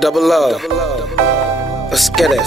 double O. Let's get it.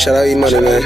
Shout out E Money, man.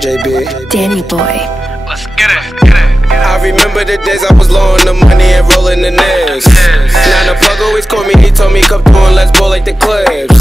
JB. Danny Boy. Let's get it. Get it. I remember the days I was low on the money and rolling the nails. Now the plug always called me, he told me come through and let's ball like the clips.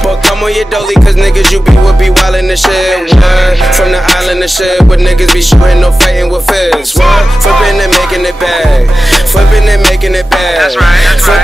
But come on your dolly, cause niggas you be would be wildin' the shit. What? From the island of shit, where niggas be shooting, no fighting with fists. What? Flipping and making it bad. Flipping and making it bad. That's right, that's right.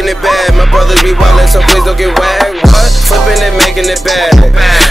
Making it bad. My brothers be wildin', so please don't get whacked. What? Flipping and making it bad.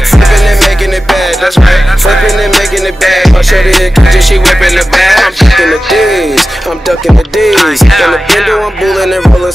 Flipping and making it bad. That's right. Flipping and making it bad. My shorty in the kitchen, she whipping the bag. I'm ducking the D's. I'm ducking the D's. In the window, I'm rolling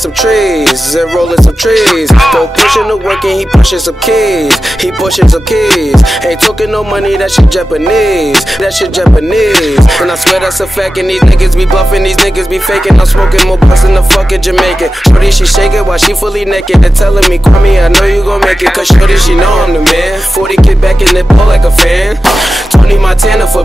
some trees. And rolling some trees. Go pushing the work and he pushing some keys. He pushing some keys. Ain't talking no money, that shit Japanese. That shit Japanese. And I swear that's a fact. And these niggas be bluffing, these niggas be faking. I'm smoking more blunts than the fucking Jamaican. Shorty, she shaking while she fully naked. They're telling me, Kwame, I know you gon' make it. Cause Shorty, she know I'm the man. 40 kid back in the ball like a fan. Tony Montana for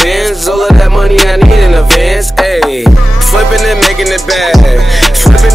bands. All of that money I need in advance. Ayy. Flipping and making it bad.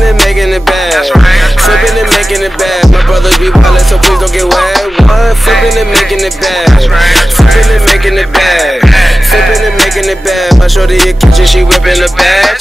And making it bad. That's right, that's right. Flipping and making it bad. My brothers be wildin', so please don't get wet. What? Flipping and making it bad. That's right, that's Flipping and making it bad. Flipping and making it bad. My shorty in kitchen, she whipping the bag.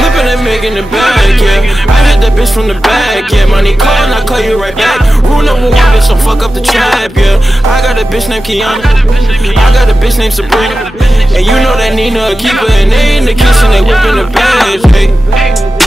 Flipping and making it back, yeah. I had that bitch from the back, yeah. Money call and I call you right back. Rule number one, bitch, don't fuck up the trap, yeah. I got a bitch named Kiana. I got a bitch named Sabrina. And you know that Nina a keeper, and they in the kitchen, they whipping the bags, hey.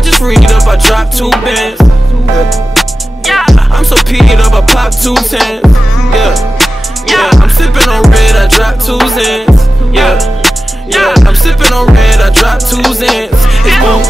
I just read up, I dropped two bands. I'm so peed up, I popped two tens. Yeah, yeah. I'm sipping on red, I dropped two zens. Yeah, yeah. I'm sipping on red, I dropped two zens. It's boom.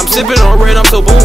I'm sipping on red, I'm so boom.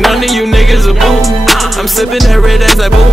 None of you niggas are boom. I'm sipping that red as I boom.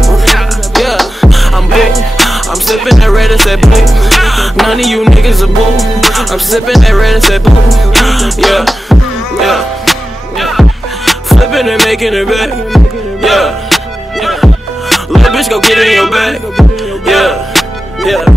Yeah, I'm boom. I'm sipping that red as I boom. None of you niggas are boom. I'm sipping that red as I boom. Flipping and making it back. Yeah. Little bitch go get in your bag. Yeah, yeah.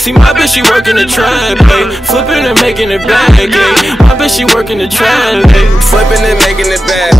See my bitch, she working the trap, hey. Flipping and making it back, hey. My bitch, she working the trap, hey. Flipping and making it bad.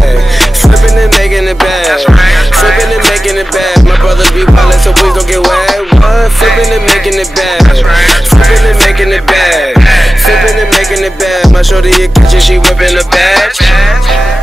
Flipping and making it bad. That's right, that's right. Flipping and making it bad. My brothers be wildin', so please don't get wet. What? Flipping and making it bad. That's Flipping and making it bad. Flipping and making it bad. My shorty in kitchen, she whipping the bag.